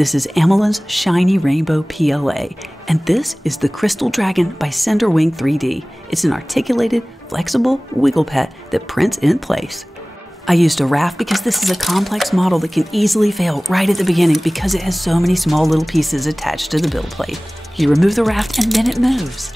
This is Amolen's Shiny Rainbow PLA, and this is the Crystal Dragon by Cinderwing 3D. It's an articulated, flexible wiggle pet that prints in place. I used a raft because this is a complex model that can easily fail right at the beginning because it has so many small little pieces attached to the build plate. You remove the raft and then it moves.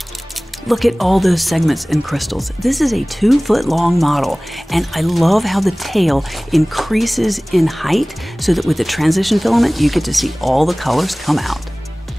Look at all those segments and crystals. This is a two foot long model, and I love how the tail increases in height so that with the transition filament, you get to see all the colors come out.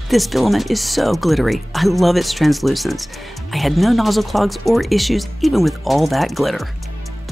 This filament is so glittery. I love its translucence. I had no nozzle clogs or issues even with all that glitter.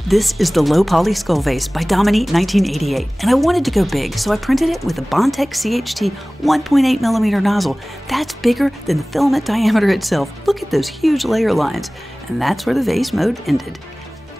This is the low poly skull vase by Domi 1988, and I wanted to go big, so I printed it with a Bondtech CHT 1.8mm nozzle. That's bigger than the filament diameter itself. Look at those huge layer lines. And that's where the vase mode ended.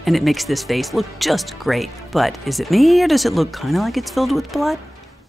And it makes this vase look just great. But is it me, or does it look kind of like it's filled with blood?